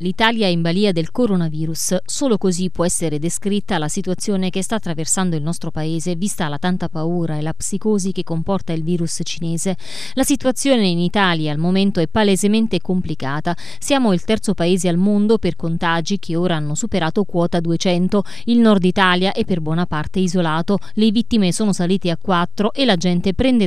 L'Italia è in balia del coronavirus. Solo così può essere descritta la situazione che sta attraversando il nostro paese, vista la tanta paura e la psicosi che comporta il virus cinese. La situazione in Italia al momento è palesemente complicata. Siamo il terzo paese al mondo per contagi che ora hanno superato quota 200. Il nord Italia è per buona parte isolato. Le vittime sono salite a 4 e la gente prende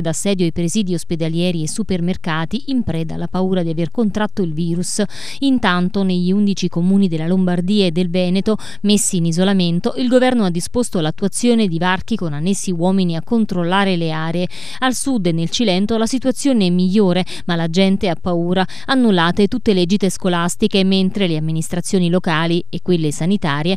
d'assedio i presidi ospedalieri e supermercati in preda alla paura di aver contratto il virus. Intanto nei negli 11 comuni della Lombardia e del Veneto messi in isolamento, il governo ha disposto l'attuazione di varchi con annessi uomini a controllare le aree. Al sud e nel Cilento la situazione è migliore, ma la gente ha paura. Annullate tutte le gite scolastiche, mentre le amministrazioni locali e quelle sanitarie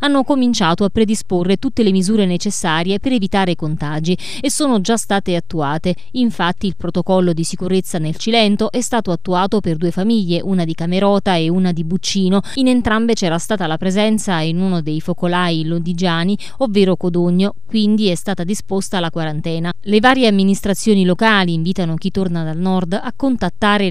hanno cominciato a predisporre tutte le misure necessarie per evitare contagi e sono già state attuate. Infatti il protocollo di sicurezza nel Cilento è stato attuato per due famiglie, una di Camerota e una di Buccino Ticino. In entrambe c'era stata la presenza in uno dei focolai lodigiani, ovvero Codogno, quindi è stata disposta la quarantena. Le varie amministrazioni locali invitano chi torna dal nord a contattare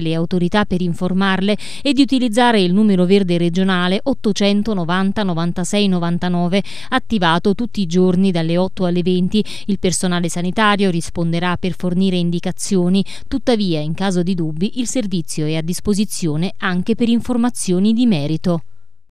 le autorità per informarle e di utilizzare il numero verde regionale 890 96 99 attivato tutti i giorni dalle 8 alle 20. Il personale sanitario risponderà per fornire indicazioni, tuttavia in caso di dubbi il servizio è a disposizione anche per informazioni di merito.